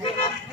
Yeah.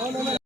Vamos lá.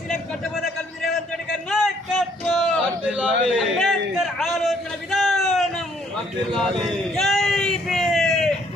ఎస్సీలకు కట్టబడ్డ కల్పి రేవంత్ రెడ్డి గారి నాయకత్వం. అంబేద్కర్ ఆలోచన విధానం. జై భీమ్.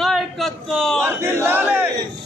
నాయకత్వం.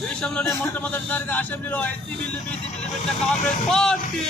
దేశంలోనే మొట్టమొదటిసారిగా అసెంబ్లీలో ఎస్సీ బిల్లు బీసీ బిల్లు పెట్టిన Congress party.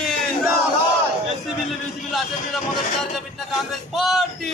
SC bill BC bill అసెంబ్లీలో మొదటిసారిగా పెట్టిన కాంగ్రెస్ పార్టీ.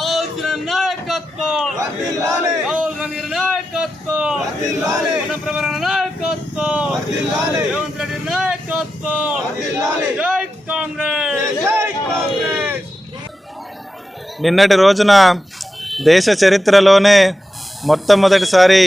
అవసర నాయకత్వం. రాహుల్ గాంధీ నాయకత్వం పొన్నం నాయకత్వం. రేవంత్ రెడ్డి నాయకత్వం. జై కాంగ్రెస్. జై కాంగ్రెస్. నిన్నటి రోజున దేశ చరిత్రలోనే మొట్టమొదటిసారి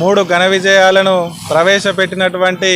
మూడు ఘన విజయాలను ప్రవేశపెట్టినటువంటి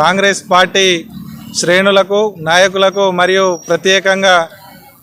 కాంగ్రెస్ పార్టీ శ్రేణులకు నాయకులకు మరియు ప్రత్యేకంగా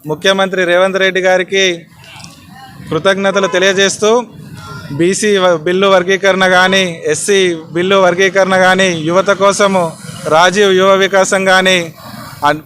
ముఖ్యమంత్రి రేవంత్ రెడ్డి గారికి కృతజ్ఞతలు తెలియజేస్తూ బీసీ బిల్లు వర్గీకరణ కానీ ఎస్సీ బిల్లు వర్గీకరణ కానీ యువత కోసము రాజీవ్ యువ వికాసం కానీ అన్-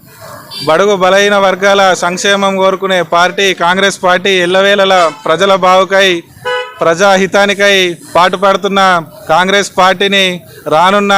బడుగు బలహీన వర్గాల సంక్షేమం కోరుకునే పార్టీ కాంగ్రెస్ పార్టీ ఎల్లవేళల ప్రజల బావుకై ప్రజాహితానికై పాటుపడుతున్న కాంగ్రెస్ పార్టీని రానున్న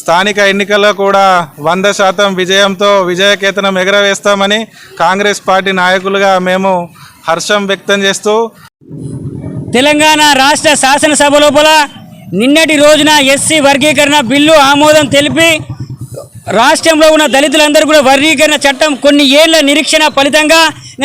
స్థానిక ఎన్నికల్లో కూడా వంద శాతం విజయంతో విజయకేతనం ఎగరవేస్తామని కాంగ్రెస్ పార్టీ నాయకులుగా మేము హర్షం వ్యక్తం చేస్తూ తెలంగాణ రాష్ట్ర శాసనసభ లోపల నిన్నటి రోజున ఎస్సీ వర్గీకరణ బిల్లు ఆమోదం తెలిపి రాష్ట్రంలో ఉన్న దళితులందరూ కూడా వర్గీకరణ చట్టం కొన్ని ఏళ్ళ నిరీక్షణ ఫలితంగా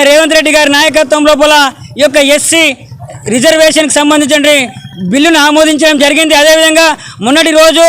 రేవంత్ రెడ్డి గారి నాయకత్వం లోపల ఈ యొక్క ఎస్సీ రిజర్వేషన్కి సంబంధించిన బిల్లును ఆమోదించడం జరిగింది. అదేవిధంగా మొన్నటి రోజు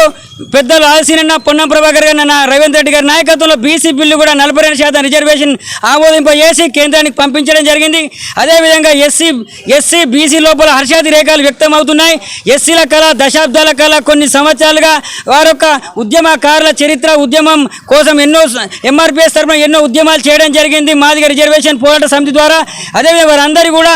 పెద్దలు ఆలసీనన్న పొన్నం ప్రభాకర్ గారు నా రేవంత్ రెడ్డి గారి నాయకత్వంలో బీసీ బిల్లు కూడా నలభై రెండు శాతం రిజర్వేషన్ ఆమోదింపజేసి కేంద్రానికి పంపించడం జరిగింది. అదేవిధంగా ఎస్సీ ఎస్సీ బీసీ లోపల హర్షాది రేఖలు వ్యక్తం అవుతున్నాయి ఎస్సీల కళ దశాబ్దాల కళ కొన్ని సంవత్సరాలుగా వారి యొక్క ఉద్యమకారుల చరిత్ర ఉద్యమం కోసం ఎన్నో ఎంఆర్పిఎస్ తరఫున ఎన్నో ఉద్యమాలు చేయడం జరిగింది. మాదిగ రిజర్వేషన్ పోరాట సమితి ద్వారా. అదేవిధంగా వారందరూ కూడా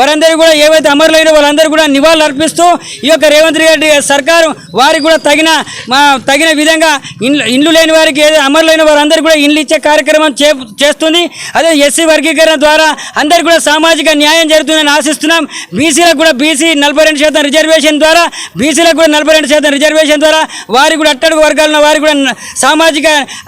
వారందరూ కూడా ఏవైతే అమరులైన వాళ్ళందరూ కూడా నివాళులు అర్పిస్తూ ఈ యొక్క రేవంత్ రెడ్డి గారి సర్కారు వారికి కూడా తగిన మా తగిన విధంగా ఇండ్లు ఇండ్లు లేని వారికి ఏదో అమరులైన వారందరూ కూడా ఇండ్లు ఇచ్చే కార్యక్రమం చే చేస్తుంది. అదే ఎస్సీ వర్గీకరణ ద్వారా అందరికీ కూడా సామాజిక న్యాయం జరుగుతుందని ఆశిస్తున్నాం. బీసీలకు కూడా బీసీ నలభై రెండు శాతం రిజర్వేషన్ ద్వారా బీసీలకు కూడా నలభై రెండు శాతం రిజర్వేషన్ ద్వారా వారి కూడా అట్టడుగు వర్గాలను వారి కూడా సామాజిక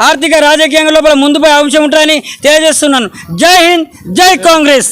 ఆర్థిక రాజకీయంగా లోపల ముందుపై అంశం ఉంటారని తెలియజేస్తున్నాను. జై హింద్ జై కాంగ్రెస్.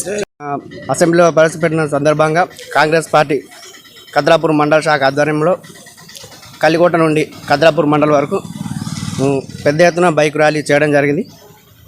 అసెంబ్లీలో ప్రవేశపెట్టిన సందర్భంగా కాంగ్రెస్ పార్టీ కద్రాపూర్ మండల శాఖ ఆధ్వర్యంలో కలికోట నుండి కద్రాపూర్ మండలం వరకు పెద్ద ఎత్తున బైక్ ర్యాలీ చేయడం జరిగింది.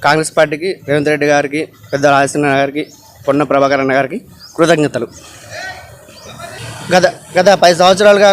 కాంగ్రెస్ పార్టీకి రేవంత్ రెడ్డి గారికి పెద్ద రాజసింహ గారికి పొన్న ప్రభాకర్ అన్న గారికి కృతజ్ఞతలు. గత గత పది సంవత్సరాలుగా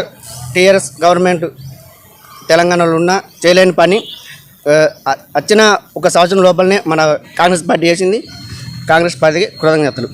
టీఆర్ఎస్ గవర్నమెంట్ తెలంగాణలో ఉన్న చేయలేని పని వచ్చిన ఒక సంవత్సరం లోపలనే మన కాంగ్రెస్ పార్టీ చేసింది. కాంగ్రెస్ పార్టీకి కృతజ్ఞతలు.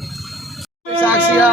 సాక్షిగా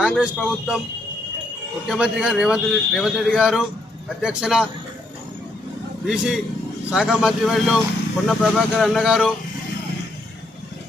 కాంగ్రెస్ ప్రభుత్వం ముఖ్యమంత్రి గారు రేవంత్ రేవంత్ రెడ్డి గారు అధ్యక్షన బీసీ శాఖ మంత్రివర్యులు పొన్న ప్రభాకర్ అన్నగారు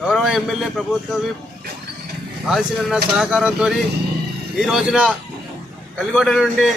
గౌరవ ఎమ్మెల్యే ప్రభుత్వం ఆశీలన్న సహకారంతో ఈ రోజున కలిగొండ నుండి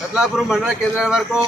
రత్లాపురం మండల కేంద్రం వరకు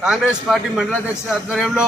కాంగ్రెస్ పార్టీ మండల అధ్యక్షుల ఆధ్వర్యంలో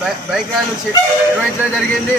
బై- బైక్ ర్యాలీ నిర్వహించడం జరిగింది.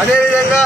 అదేవిధంగా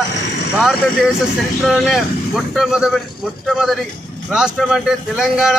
భారతదేశ చరిత్రలోనే మొట్టమొదటి మొట్టమొదటి రాష్ట్రం అంటే తెలంగాణ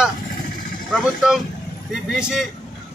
ప్రభుత్వం. ఈ బీసీ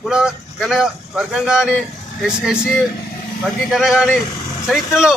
కుల గణ వర్గం కానీ ఎస్సీ ఎస్సీ వర్గీకరణ కానీ చరిత్రలో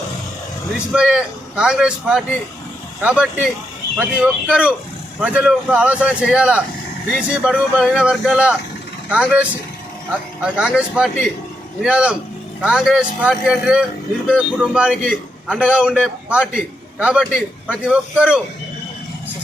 నిలిచిపోయే కాంగ్రెస్ పార్టీ. కాబట్టి ప్రతి ఒక్కరూ ప్రజలు ఒక ఆలోచన చేయాలా? బీసీ బడుగు బలహీన వర్గాల కాంగ్రెస్ కాంగ్రెస్ పార్టీ నినాదం. కాంగ్రెస్ పార్టీ అంటే నిరుపేద కుటుంబానికి అండగా ఉండే పార్టీ. కాబట్టి ప్రతి ఒక్కరూ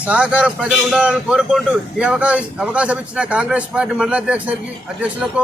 సహకారం ప్రజలు ఉండాలని కోరుకుంటూ ఈ అవకాశం అవకాశం ఇచ్చిన కాంగ్రెస్ పార్టీ మండల అధ్యక్షుడికి అధ్యక్షులకు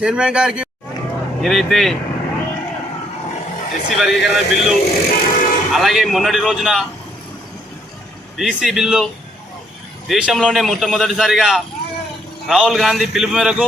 చైర్మన్ గారికి. ఏదైతే ఎస్సీ వర్గీకరణ బిల్లు అలాగే మొన్నటి రోజున బీసీ బిల్లు దేశంలోనే మొట్టమొదటిసారిగా రాహుల్ గాంధీ పిలుపు మేరకు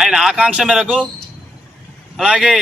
ఆయన ఆకాంక్ష మేరకు అలాగే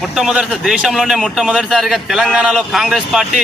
మొట్టమొదటి దేశంలోనే మొట్టమొదటిసారిగా తెలంగాణలో కాంగ్రెస్ పార్టీ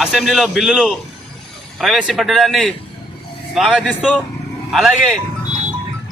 అసెంబ్లీలో బిల్లులు ప్రవేశపెట్టడాన్ని స్వాగతిస్తూ అలాగే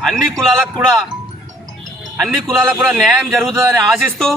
అన్ని కులాలకు కూడా అన్ని కులాలకు కూడా న్యాయం జరుగుతుందని ఆశిస్తూ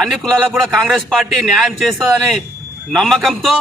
అన్ని కులాలకు కూడా కాంగ్రెస్ పార్టీ న్యాయం చేస్తుందని నమ్మకంతో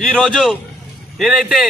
ఈరోజు ఏదైతే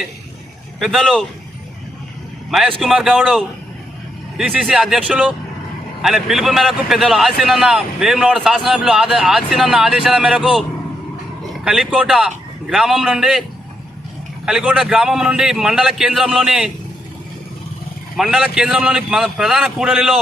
పెద్దలు మహేష్ కుమార్ గౌడ్ పిసిసి అధ్యక్షులు ఆయన పిలుపు మేరకు పెద్దలు ఆసీనన్న వేములవాడ శాసనసభ్యులు ఆద ఆసీనన్న ఆదేశాల మేరకు కలికోట గ్రామం నుండి కలికోట గ్రామం నుండి మండల కేంద్రంలోని మండల కేంద్రంలోని మన ప్రధాన కూడలిలో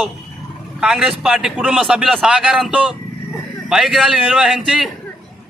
కాంగ్రెస్ పార్టీ కుటుంబ సభ్యుల సహకారంతో బైక్ ర్యాలీ నిర్వహించి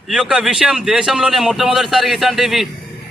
ఈ యొక్క విషయం దేశంలోనే మొట్టమొదటిసారి ఇట్లాంటివి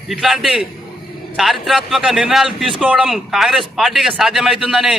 ఇట్లాంటి చారిత్రాత్మక నిర్ణయాలు తీసుకోవడం కాంగ్రెస్ పార్టీకి సాధ్యమవుతుందని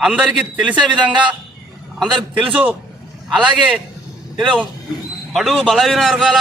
అందరికీ తెలిసే విధంగా అందరికి తెలుసు. అలాగే ఏదో బడుగు బలహీన వర్గాల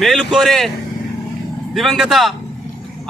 మేలు కోరే దివంగత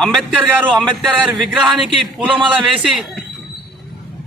అంబేద్కర్ గారు అంబేద్కర్ గారి విగ్రహానికి పూలమాల వేసి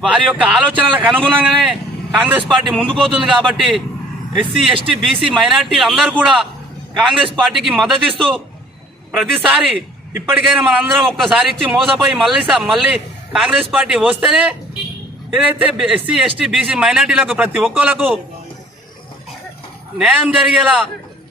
వారి యొక్క ఆలోచనలకు అనుగుణంగానే కాంగ్రెస్ పార్టీ ముందుకోతుంది కాబట్టి ఎస్సీ ఎస్టీ బీసీ మైనార్టీలు అందరూ కూడా కాంగ్రెస్ పార్టీకి మద్దతిస్తూ ప్రతిసారి ఇప్పటికైనా మనందరం ఒక్కసారి ఇచ్చి మోసపోయి మళ్ళీ మళ్ళీ కాంగ్రెస్ పార్టీ వస్తేనే ఏదైతే ఎస్సీ ఎస్టీ బీసీ మైనార్టీలకు ప్రతి ఒక్కలకు న్యాయం జరిగేలా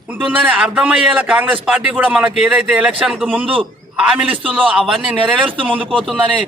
ఉంటుందని అర్థమయ్యేలా కాంగ్రెస్ పార్టీ కూడా మనకి ఏదైతే ఎలక్షన్కు ముందు హామీలు ఇస్తుందో అవన్నీ నెరవేరుస్తూ ముందుకుపోతుందని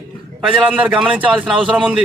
ప్రజలందరూ గమనించవలసిన అవసరం ఉంది.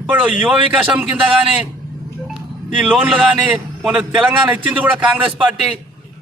ఇప్పుడు యువ వికాసం కింద కానీ ఈ లోన్లు కానీ మన తెలంగాణ ఇచ్చింది కూడా కాంగ్రెస్ పార్టీ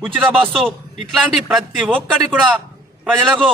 ఉచిత బస్సు ఇట్లాంటి ప్రతి ఒక్కటి కూడా ప్రజలకు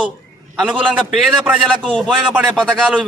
అనుకూలంగా పేద ప్రజలకు ఉపయోగపడే పథకాలు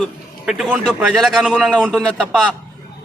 పెట్టుకుంటూ ప్రజలకు అనుగుణంగా ఉంటుందే తప్ప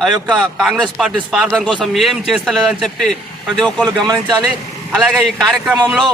ఆ యొక్క కాంగ్రెస్ పార్టీ స్వార్థం కోసం ఏం చేస్తలేదని చెప్పి ప్రతి ఒక్కరు గమనించాలి. అలాగే ఈ కార్యక్రమంలో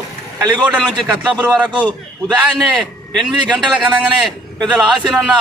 కలిగోట నుంచి కత్లాపూర్ వరకు ఉదయాన్నే ఎనిమిది గంటల కనగానే పెద్దల ఆశీనన్న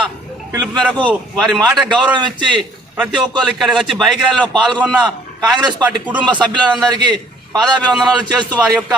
పిలుపు మేరకు వారి మాట గౌరవం ఇచ్చి ప్రతి ఒక్కరు ఇక్కడికి వచ్చి బైక్ ర్యాలీలో పాల్గొన్న కాంగ్రెస్ పార్టీ కుటుంబ సభ్యులందరికీ పాదాభివందనాలు చేస్తూ వారి యొక్క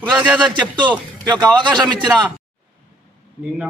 కృతజ్ఞతలు చెప్తూ ఈ యొక్క అవకాశం ఇచ్చిన నిన్న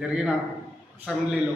జరిగిన అసెంబ్లీలో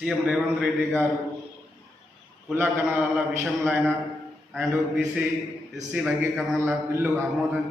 సీఎం రేవంత్ రెడ్డి గారు కుల గణాల విషయంలో అయినా అండ్ బీసీ ఎస్సీ వర్గీకరణల బిల్లు ఆమోదం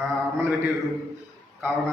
అమలు పెట్టారు కావున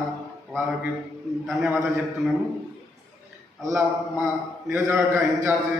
వారికి ధన్యవాదాలు చెప్తున్నాను. అలా మా నియోజకవర్గ ఇన్ఛార్జ్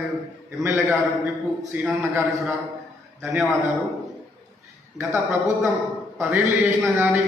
ఎమ్మెల్యే గారు విప్పు శ్రీనాన్న గారి కూడా ధన్యవాదాలు. గత ప్రభుత్వం పదేళ్ళు చేసినా కానీ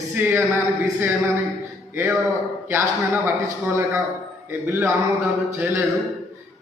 ఎస్సీ అయినా బీసీ అయినా ఏ క్యాస్ట్నైనా పట్టించుకోలేక ఈ బిల్లు ఆమోదాలు చేయలేదు.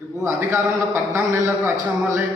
ఇప్పుడు అధికారంలో పద్నాలుగు నెలలకు వచ్చిన వల్లే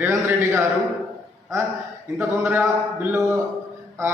రేవంత్ రెడ్డి గారు ఇంత తొందరగా బిల్లు ఆ,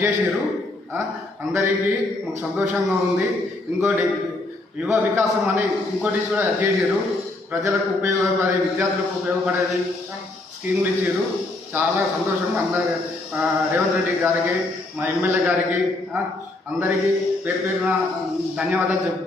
చేసారు అందరికీ మాకు సంతోషంగా ఉంది. ఇంకోటి యువ వికాసం అని ఇంకోటి కూడా అది చేసారు ప్రజలకు ఉపయోగపడే విద్యార్థులకు ఉపయోగపడేది స్కీములు ఇచ్చారు చాలా సంతోషం. అందరి రేవంత్ రెడ్డి గారికి మా ఎమ్మెల్యే గారికి అందరికీ పేరు పేరున ధన్యవాదాలు చెప్